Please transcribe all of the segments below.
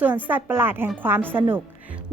สวนสัตว์ประหลาดแห่งความสนุก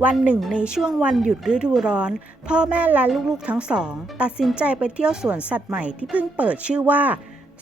วันหนึ่งในช่วงวันหยุดฤดูร้อน พ่อแม่และลูกๆทั้งสอง ตัดสินใจไปเที่ยวสวนสัตว์ใหม่ที่เพิ่งเปิดชื่อว่า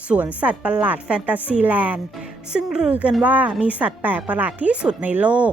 สวนสัตว์ประหลาดแฟนตาซีแลนด์ ซึ่งลือกันว่ามีสัตว์แปลกประหลาดที่สุดในโลก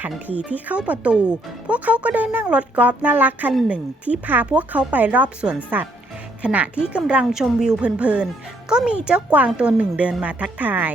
ทันทีที่เข้าประตู พวกเขาก็ได้นั่งรถกอล์ฟน่ารักคันหนึ่งที่พาพวกเขาไปรอบสวนสัตว์ ขณะที่กำลังชมวิวเพลินๆ ก็มีเจ้ากวางตัวหนึ่งเดินมาทักทาย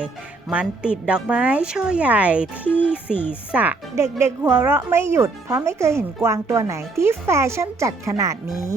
มันติดดอกไม้ช่อใหญ่ที่ศีรษะ เด็กๆหัวเราะไม่หยุด เพราะไม่เคยเห็นกวางตัวไหนที่แฟชั่นจัดขนาดนี้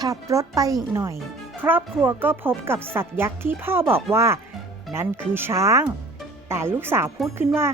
ขับรถไปอีกหน่อย ครอบครัวก็พบกับสัตว์ยักษ์ที่พ่อบอกว่า นั่นคือช้าง แต่ลูกสาวพูดขึ้นว่า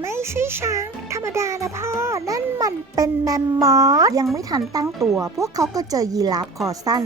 ไม่ใช่ช้างธรรมดานะพ่อ นั่นมันเป็นแมมมอสยังไม่ทันตั้งตัว พวกเขาก็เจอยีราฟคอสั้น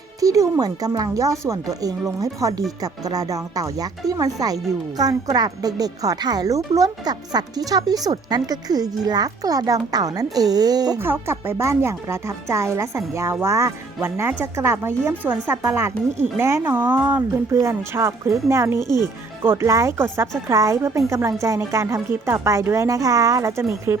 ที่ดูเหมือนกำลังย่อส่วนตัวเองลงให้พอดีกับกระดองเต่ายักษ์ที่มันใส่อยู่ ก่อนกราบเด็กๆ ขอถ่ายรูปร่วมกับสัตว์ที่ชอบที่สุด นั่นก็คือยีราฟกระดองเต่านั่นเอง พวกเขากลับไปบ้านอย่างประทับใจและสัญญาว่า วันหน้าจะกลับมาเยี่ยมสวนสัตว์ประหลาดนี้อีกแน่นอน เพื่อนๆ ชอบคลิปแนวนี้อีก กดไลค์กด Subscribe เพื่อเป็นกำลังใจในการทำคลิปต่อไปด้วยนะคะ แล้วจะมีคลิป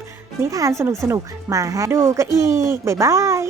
นิทานสนุกๆมาให้ดูกันอีกบ๊ายบาย